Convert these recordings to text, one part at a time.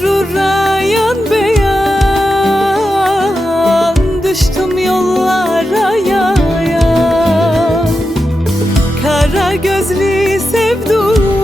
gurura yan beyan Düştüm yollara yayan. Kara gözlü sevdum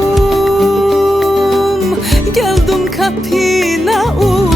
Geldim kapına uğrayan.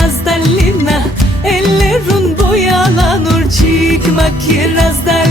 kiraz dallina, ellerun boyalanur çıkmak kiraz dallina.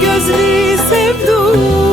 gözlü sevdum